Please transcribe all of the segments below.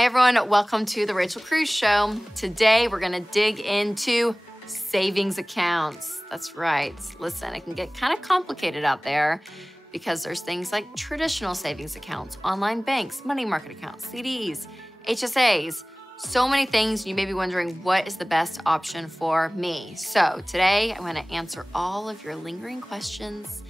Hi, everyone. Welcome to the Rachel Cruze Show. Today, we're to dig into savings accounts. That's right. Listen, it can get kind of complicated out there because there's things like traditional savings accounts, online banks, money market accounts, CDs, HSAs, so many things. You may be wondering what is the best option for me. So, today I'm to answer all of your lingering questions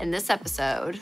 in this episode,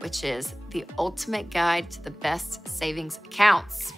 which is the ultimate guide to the best savings accounts.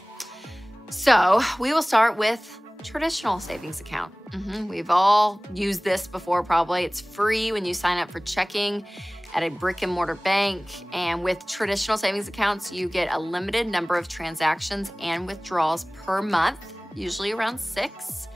So, we will start with traditional savings account. Mm-hmm. We've all used this before, probably. It's free when you sign up for checking at a brick and mortar bank. And with traditional savings accounts, you get a limited number of transactions and withdrawals per month, usually around six.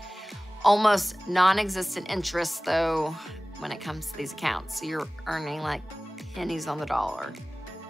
Almost non existent interest, though, when it comes to these accounts. So you're earning like pennies on the dollar,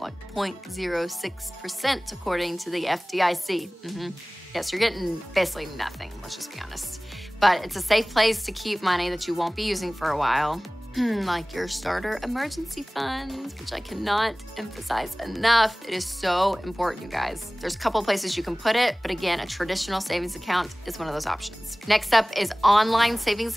like 0.06% according to the FDIC. Mm-hmm. Yes, you're getting basically nothing, let's just be honest. But it's a safe place to keep money that you won't be using for a while, like your starter emergency fund, which I cannot emphasize enough. It is so important, you guys. There's a couple places you can put it, but again, a traditional savings account is one of those options. Next up is online savings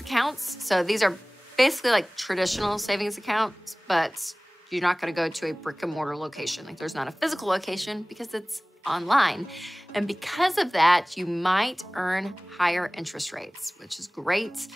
accounts. So these are basically like traditional savings accounts, but you're not going to go to a brick and mortar location. Like there's not a physical location because it's online. And because of that, you might earn higher interest rates, which is great.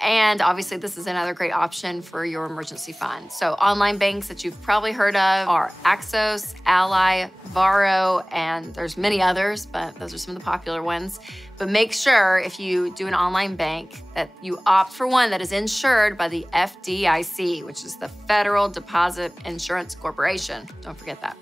And obviously, this is another great option for your emergency fund. So, online banks that you've probably heard of are Axos, Ally, Varo, and there's many others, but those are some of the popular ones. But make sure if you do an online bank that you opt for one that is insured by the FDIC, which is the Federal Deposit Insurance Corporation. Don't forget that.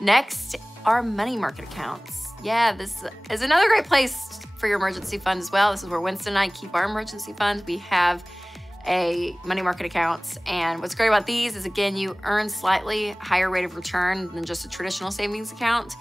Next are money market accounts. Yeah, this is another great place for your emergency fund as well. This is where Winston and I keep our emergency fund. We have a money market accounts. And what's great about these is again, you earn slightly higher rate of return than just a traditional savings account.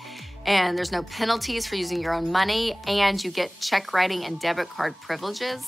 And there's no penalties for using your own money, and you get check writing and debit card privileges.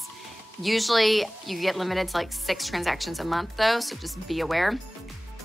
Usually, you get limited to like six transactions a month, though, so just be aware.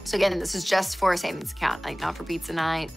So, again, this is just for a savings account, like not for pizza night,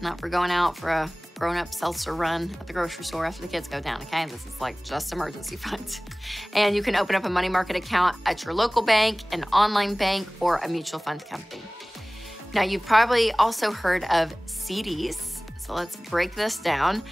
not for going out for a grown up seltzer run at the grocery store after the kids go down, okay? This is like just emergency funds. And you can open up a money market account at your local bank, an online bank, or a mutual fund company. Now, you've probably also heard of CDs. So let's break this down.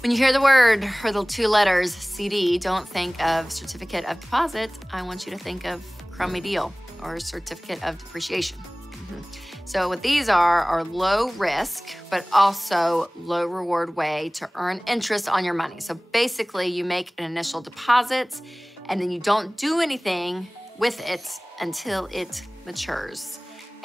When you hear the word or the two letters CD, don't think of certificate of deposit. I want you to think of crummy deal or certificate of depreciation. Mm-hmm. So what these are are low risk, but also low reward way to earn interest on your money. So basically you make an initial deposit and then you don't do anything with it until it matures.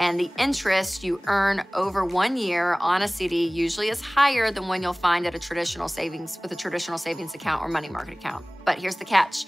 And the interest you earn over one year on a CD usually is higher than one you'll find at a traditional savings with a traditional savings account or money market account. But here's the catch.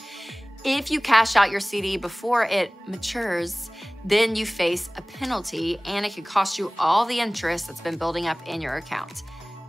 If you cash out your CD before it matures, then you face a penalty and it could cost you all the interest that's been building up in your account.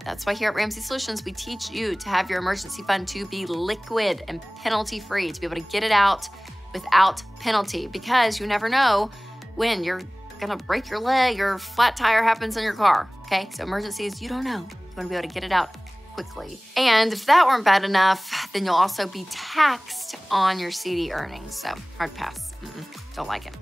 That's why here at Ramsey Solutions, we teach you to have your emergency fund to be liquid and penalty free, to be able to get it out without penalty because you never know when you're gonna break your leg or flat tire happens in your car. Okay, so emergencies, you don't know. You wanna be able to get it out quickly. And if that weren't bad enough, then you'll also be taxed on your CD earnings. So hard pass. Mm-mm, don't like it.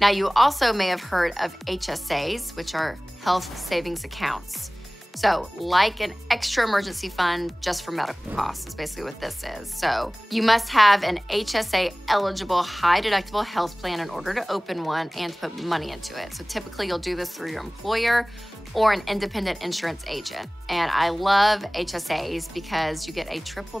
Now, you also may have heard of HSAs, which are health savings accounts. So, like an extra emergency fund just for medical costs is basically what this is. So, you must have an HSA eligible high deductible health plan in order to open one and put money into it. So, typically, you'll do this through your employer or an independent insurance agent. And I love HSAs because you get a triple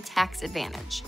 tax advantage.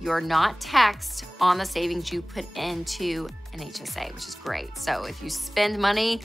You're not taxed on the savings you put into an HSA, which is great. So, if you spend money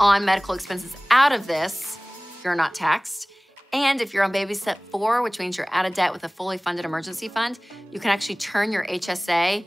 on medical expenses out of this, you're not taxed. And if you're on baby step four, which means you're out of debt with a fully funded emergency fund, you can actually turn your HSA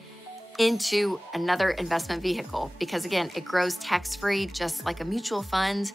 into another investment vehicle because, again, it grows tax free just like a mutual fund.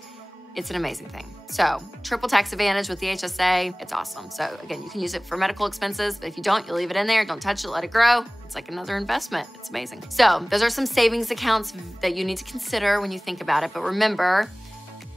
It's an amazing thing. So, triple tax advantage with the HSA, it's awesome. So, again, you can use it for medical expenses, but if you don't, you leave it in there, don't touch it, let it grow. It's like another investment. It's amazing. So, those are some savings accounts that you need to consider when you think about it. But remember,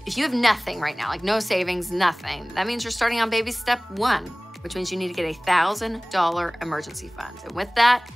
if you have nothing right now, like no savings, nothing, that means you're starting on baby step one. which means you need to get a $1,000 emergency fund. And with that,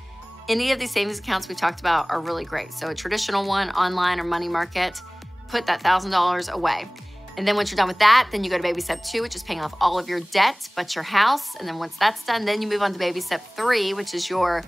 any of these savings accounts we talked about are really great. So a traditional one, online or money market, put that $1,000 away. And then once you're done with that, then you go to baby step two, which is paying off all of your debt but your house. And then once that's done, then you move on to baby step three, which is your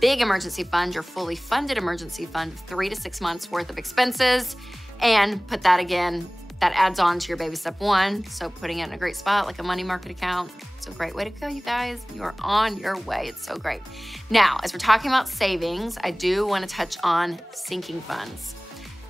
big emergency fund, your fully funded emergency fund, three to six months worth of expenses, and put that again. That adds on to your baby step one. So putting it in a great spot like a money market account. It's a great way to go, you guys. You are on your way. It's so great. Now, as we're talking about savings, I do want to touch on sinking funds.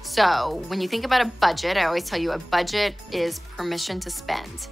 So, when you think about a budget, I always tell you a budget is permission to spend.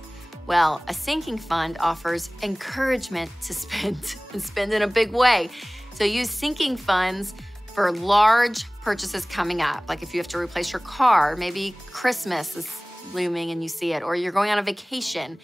Well, a sinking fund offers encouragement to spend and spend in a big way. So, use sinking funds for large purchases coming up. Like if you have to replace your car, maybe Christmas is looming and you see it, or you're going on a vacation.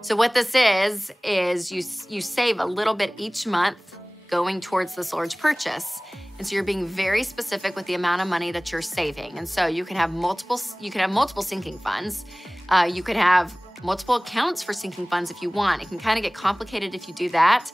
So, what this is, is you, you save a little bit each month going towards this large purchase. And so you're being very specific with the amount of money that you're saving. And so you can have multiple you can have multiple sinking funds. Uh, you could have multiple accounts for sinking funds if you want. It can kind of get complicated if you do that.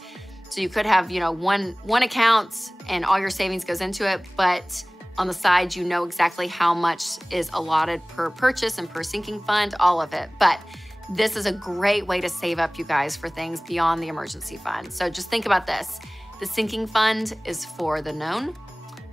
So you could have, you know, one one account and all your savings goes into it, but on the side you know exactly how much is allotted per purchase and per sinking fund, all of it. But this is a great way to save up you guys for things beyond the emergency fund. So just think about this. The sinking fund is for the known,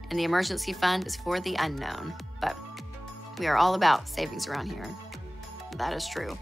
and the emergency fund is for the unknown. But we are all about savings around here. That is true.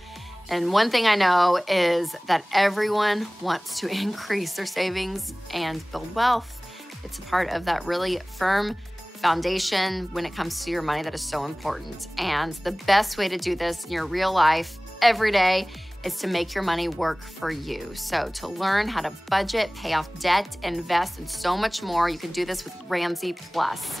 And one thing I know is that everyone wants to increase their savings and build wealth. It's a part of that really firm foundation when it comes to your money that is so important. And the best way to do this in your real life every day is to make your money work for you. So, to learn how to budget, pay off debt, invest, and so much more, you can do this with Ramsey Plus.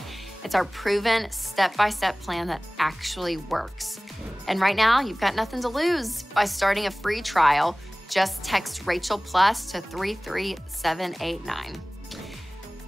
It's our proven step by step plan that actually works. And right now, you've got nothing to lose by starting a free trial. Just text Rachel Plus to 33789.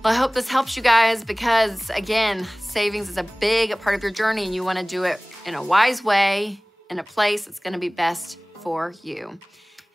Well, I hope this helps you guys because, again, savings is a big part of your journey and you want to do it in a wise way, in a place that's going to be best for you.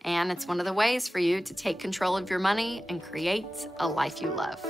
And it's one of the ways for you to take control of your money and create a life you love.